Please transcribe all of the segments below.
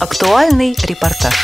Актуальный репортаж.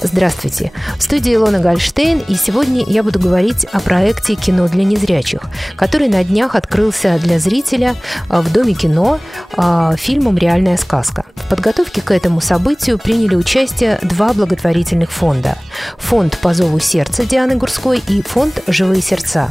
Здравствуйте. В студии Илона Гольштейн, и сегодня я буду говорить о проекте «Кино для незрячих», который на днях открылся для зрителя а, в Доме кино а, фильмом «Реальная сказка». Подготовке к этому событию приняли участие два благотворительных фонда. Фонд «По зову сердца» Дианы Гурской и фонд «Живые сердца».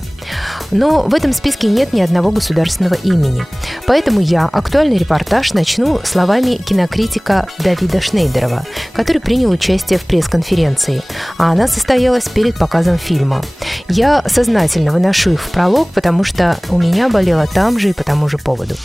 Но в этом списке нет ни одного государственного имени. Поэтому я актуальный репортаж начну словами кинокритика Давида Шнейдерова, который принял участие в пресс-конференции, а она состоялась перед показом фильма. Я сознательно выношу их в пролог, потому что у меня болело там же и по тому же поводу.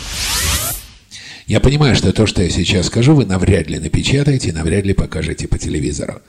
Я понимаю, что то, что я сейчас скажу, вы навряд ли напечатаете навряд ли покажете по телевизору.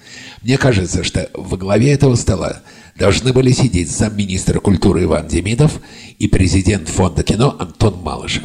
Мне кажется, что во главе этого стола должны были сидеть замминистра культуры Иван Демидов и президент фонда кино Антон Малышев.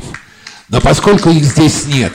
Но поскольку их здесь нет,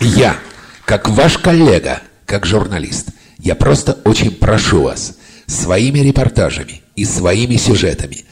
я, как ваш коллега, как журналист, я просто очень прошу вас своими репортажами и своими сюжетами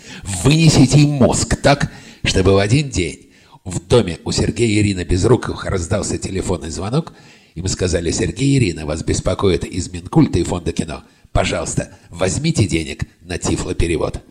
вынесите им мозг так, чтобы в один день в доме у Сергея и Ирины Безруковых раздался телефонный звонок, и мы сказали, Сергей Ирина, вас беспокоит из Минкульта и Фонда кино. Пожалуйста, возьмите денег на тифлоперевод.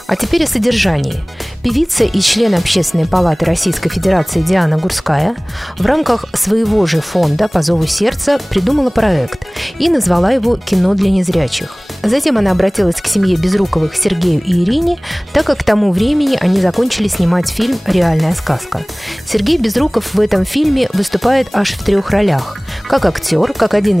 А теперь о содержании. Певица и член Общественной палаты Российской Федерации Диана Гурская в рамках своего же фонда «По зову сердца» придумала проект и назвала его «Кино для незрячих». Затем она обратилась к семье Безруковых Сергею и Ирине, так как к тому времени они закончили снимать фильм «Реальная сказка». Сергей Безруков в этом фильме выступает аж в трех ролях – как актер, как один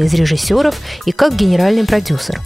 из режиссеров и как генеральный продюсер.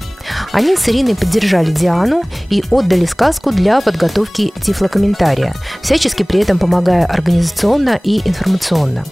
Они с Ириной поддержали Диану и отдали сказку для подготовки тифлокомментария, всячески при этом помогая организационно и информационно.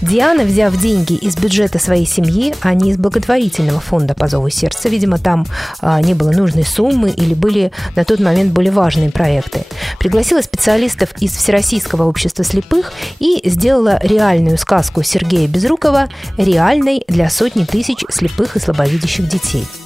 Диана, взяв деньги из бюджета своей семьи, а не из благотворительного фонда по зову сердца, видимо, там а, не было нужной суммы или были на тот момент более важные проекты, пригласила специалистов из Всероссийского общества слепых и сделала реальную сказку Сергея Безрукова реальной для сотни тысяч слепых и слабовидящих детей –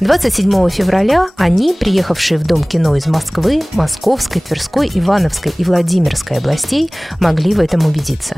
27 февраля они, приехавшие в Дом кино из Москвы, Московской, Тверской, Ивановской и Владимирской областей, могли в этом убедиться.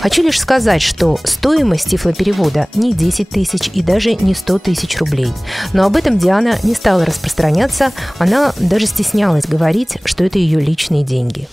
Хочу лишь сказать, что стоимость тифлоперевода не 10 тысяч и даже не 100 тысяч рублей. Но об этом Диана не стала распространяться, она даже стеснялась говорить, что это ее личные деньги.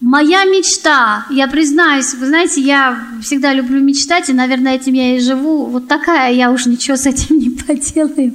Моя мечта, я признаюсь, вы знаете, я всегда люблю мечтать, и, наверное, этим я и живу. Вот такая, я уж ничего с этим не поделаю.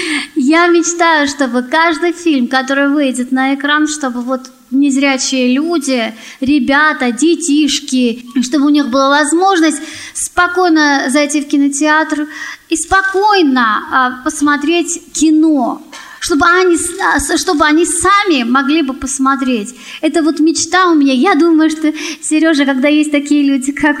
Я мечтаю, чтобы каждый фильм, который выйдет на экран, чтобы вот незрячие люди, ребята, детишки, чтобы у них была возможность спокойно зайти в кинотеатр и спокойно а, посмотреть кино чтобы они, а, чтобы они сами могли бы посмотреть. Это вот мечта у меня. Я думаю, что, Сережа, когда есть такие люди, как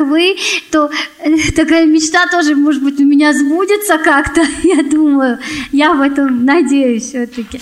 вы, то э, такая мечта тоже, может быть, у меня сбудется как-то. Я думаю, я в этом надеюсь все-таки.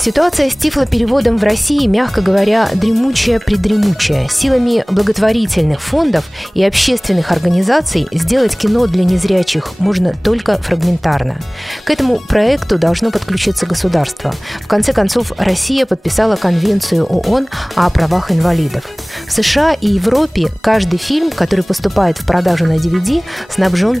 Ситуация с тифлопереводом в России, мягко говоря, дремучая-придремучая. Силами благотворительных фондов и общественных организаций сделать кино для незрячих можно только фрагментарно. К этому проекту должно подключиться государство. В конце концов, Россия подписала Конвенцию ООН о правах инвалидов. В США и Европе каждый фильм, который поступает в продажу на DVD, снабжен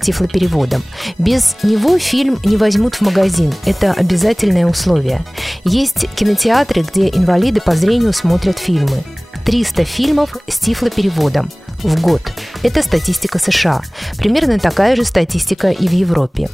тифлопереводом. Без него фильм не возьмут в магазин. Это обязательное условие. Есть кинотеатры, где инвалиды по зрению смотрят фильмы. 300 фильмов с тифлопереводом в год. Это статистика США. Примерно такая же статистика и в Европе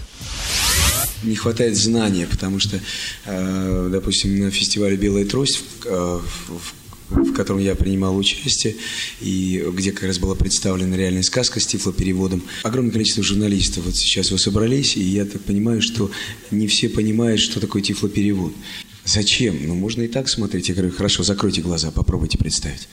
не хватает знания, потому что, э, допустим, на фестивале «Белая трость», э, в котором я принимал участие, и где как раз была представлена реальная сказка с тифлопереводом. Огромное количество журналистов вот сейчас вы собрались, и я так понимаю, что не все понимают, что такое тифлоперевод. Зачем? Ну, можно и так смотреть. Я говорю, хорошо, закройте глаза, попробуйте представить.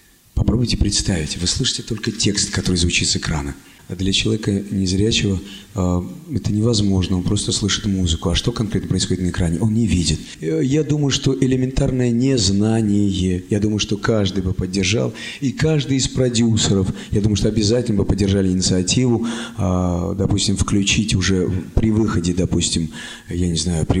Попробуйте представить. Вы слышите только текст, который звучит с экрана. Для человека незрячего э, это невозможно, он просто слышит музыку. А что конкретно происходит на экране? Он не видит. Э, я думаю, что элементарное незнание, я думаю, что каждый бы поддержал, и каждый из продюсеров, я думаю, что обязательно бы поддержали инициативу, э, допустим, включить уже при выходе, допустим, я не знаю, при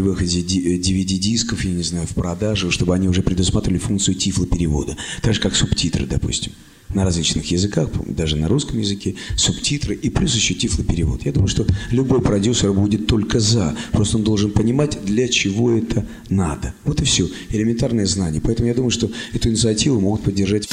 выходе DVD-дисков, я не знаю, в продажу, чтобы они уже предусматривали функцию тифлоперевода, так же как субтитры, допустим на различных языках, даже на русском языке, субтитры и плюс еще тифлоперевод. Я думаю, что любой продюсер будет только за. Просто он должен понимать, для чего это надо. Вот и все. Элементарное знание. Поэтому я думаю, что эту инициативу могут поддержать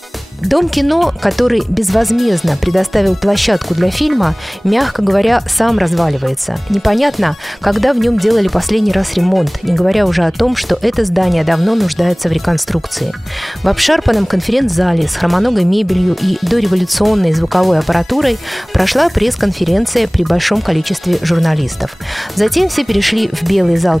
Дом кино, который безвозмездно предоставил площадку для фильма, мягко говоря, сам разваливается. Непонятно, когда в нем делали последний раз ремонт, не говоря уже о том, что это здание давно нуждается в реконструкции. В обшарпанном конференц-зале с хромоногой мебелью и дореволюционной звуковой аппаратурой прошла пресс-конференция при большом количестве журналистов. Затем все перешли в белый зал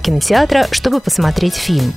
кинотеатра, чтобы посмотреть фильм.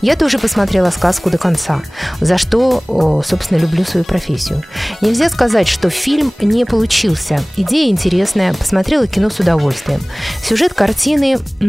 Я тоже посмотрела сказку до конца, за что, собственно, люблю свою профессию. Нельзя сказать, что фильм не получился. Идея интересная, посмотрела кино с удовольствием. Сюжет картины –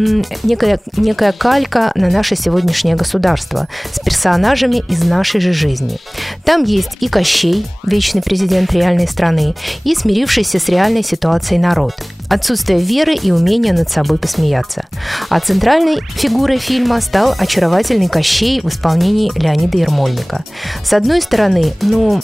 некая, некая калька на наше сегодняшнее государство с персонажами из нашей же жизни. Там есть и Кощей, вечный президент реальной страны, и смирившийся с реальной ситуацией народ – отсутствие веры и умения над собой посмеяться. А центральной фигурой фильма стал очаровательный Кощей в исполнении Леонида Ермольника. С одной стороны, ну,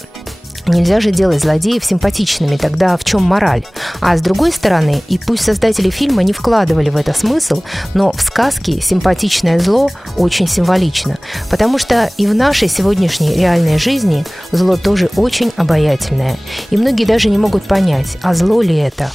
Нельзя же делать злодеев симпатичными, тогда в чем мораль? А с другой стороны, и пусть создатели фильма не вкладывали в это смысл, но в сказке симпатичное зло очень символично, потому что и в нашей сегодняшней реальной жизни зло тоже очень обаятельное. И многие даже не могут понять, а зло ли это.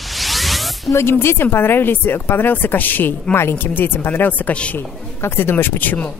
Многим детям понравились, понравился Кощей. Маленьким детям понравился Кощей. Как ты думаешь, почему?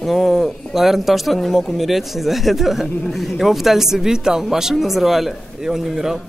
Ну, наверное, потому что он не мог умереть из-за этого. Его пытались убить, там машину взрывали, и он не умирал.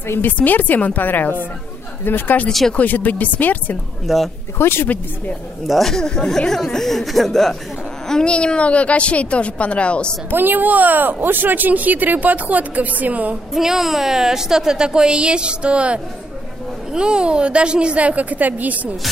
Своим бессмертием он понравился? Да. Ты думаешь, каждый человек хочет быть бессмертен? Да. Ты хочешь быть бессмертным? Да. Да. Мне немного Кощей тоже понравился. У него уж очень хитрый подход ко всему. В нем э, что-то такое есть, что ну, даже не знаю, как это объяснить.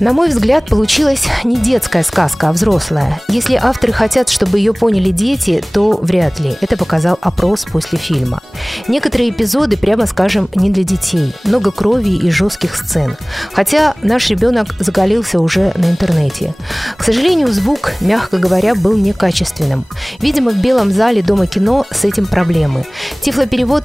На мой взгляд, получилась не детская сказка, а взрослая. Если авторы хотят, чтобы ее поняли дети, то вряд ли. Это показал опрос после фильма. Некоторые эпизоды, прямо скажем, не для детей. Много крови и жестких сцен. Хотя наш ребенок заголился уже на интернете. К сожалению, звук, мягко говоря, был некачественным. Видимо, в белом зале Дома кино с этим проблемы. Тифлоперевод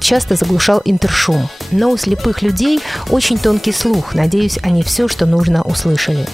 часто заглушал интершум. Но у слепых людей очень тонкий слух. Надеюсь, они все, что нужно, услышат слышали.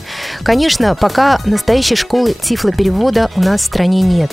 Конечно, пока настоящей школы тифлоперевода у нас в стране нет.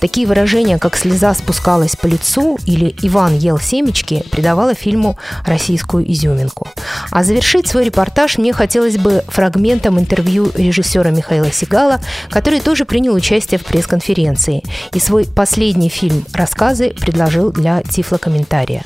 Такие выражения, как «слеза спускалась по лицу» или «Иван ел семечки» придавало фильму российскую изюминку. А завершить свой репортаж мне хотелось бы фрагментом интервью режиссера Михаила Сигала, который тоже принял участие в пресс-конференции и свой последний фильм «Рассказы» предложил для тифлокомментария.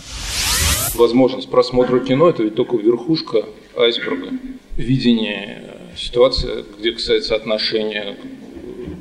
Возможность просмотра кино – это ведь только верхушка айсберга. Видение ситуация, где касается отношения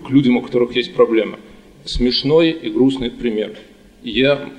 к людям, у которых есть проблемы. Смешной и грустный пример. Я,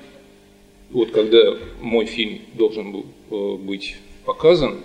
вот когда мой фильм должен был э, быть показан,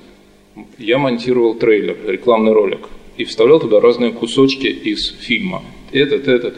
я монтировал трейлер, рекламный ролик, и вставлял туда разные кусочки из фильма. Этот, этот,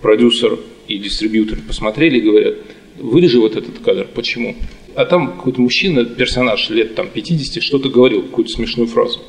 продюсер и дистрибьютор посмотрели и говорят, вырежи вот этот кадр, почему? А там какой-то мужчина, персонаж лет там 50, что-то говорил, какую-то смешную фразу.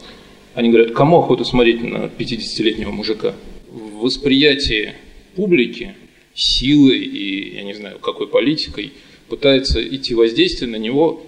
Они говорят, кому охота смотреть на 50-летнего мужика? Восприятии публики силой и, я не знаю, какой политикой пытается идти воздействие на него,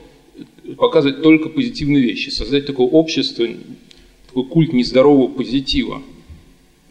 показывать только позитивные вещи, создать такое общество, такой культ нездорового позитива,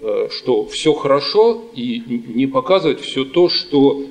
э, что все хорошо и не показывать все то, что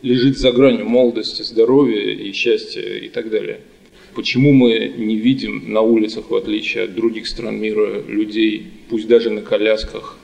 лежит за гранью молодости, здоровья и счастья и так далее. Почему мы не видим на улицах, в отличие от других стран мира, людей, пусть даже на колясках,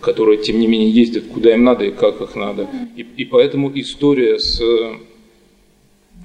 которые, тем не менее, ездят куда им надо и как их надо. И, и поэтому история с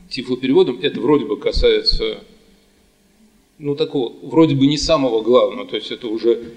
тифлопереводом, это вроде бы касается, ну, такого, вроде бы не самого главного, то есть это уже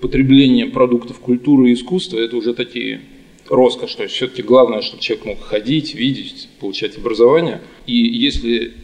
потребление продуктов культуры и искусства, это уже такие роскошь. То есть все-таки главное, чтобы человек мог ходить, видеть, получать образование. И если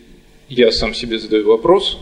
я сам себе задаю вопрос,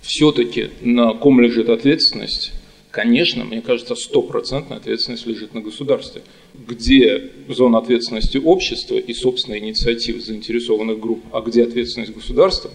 все-таки на ком лежит ответственность, конечно, мне кажется, стопроцентная ответственность лежит на государстве. Где зона ответственности общества и собственной инициативы заинтересованных групп, а где ответственность государства,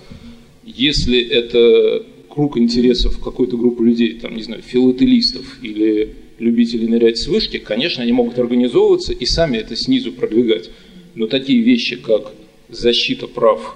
если это круг интересов какой-то группы людей, там, не знаю, филателистов или любителей нырять с вышки, конечно, они могут организовываться и сами это снизу продвигать. Но такие вещи, как защита прав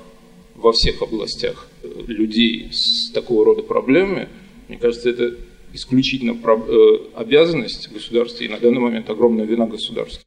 во всех областях людей с такого рода проблемами, мне кажется, это исключительно э, обязанность государства и на данный момент огромная вина государства.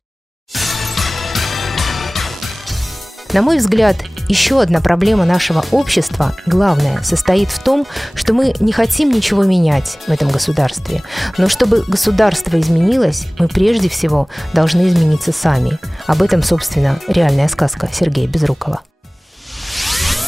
На мой взгляд, еще одна проблема нашего общества, главная, состоит в том, что мы не хотим ничего менять в этом государстве. Но чтобы государство изменилось, мы прежде всего должны измениться сами. Об этом, собственно, реальная сказка Сергея Безрукова.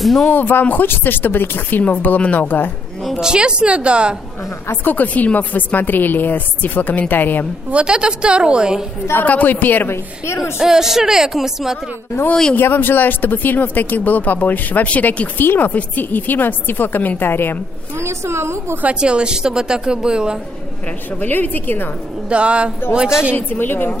Ну, вам хочется, чтобы таких фильмов было много? Ну, да. Честно, да. Ага. А сколько фильмов вы смотрели с тифлокомментарием? Вот это второй. второй. А какой первый? Первый э, Шрек мы смотрели. Ну, я вам желаю, чтобы фильмов таких было побольше. Вообще таких фильмов и, и фильмов с тифлокомментарием. Мне самому бы хотелось, чтобы так и было. Хорошо. Вы любите кино? Да, да. очень. Скажите, мы любим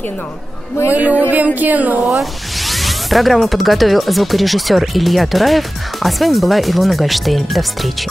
кино. Мы, мы любим кино. Программу подготовил звукорежиссер Илья Тураев, а с вами была Илона Гольштейн. До встречи.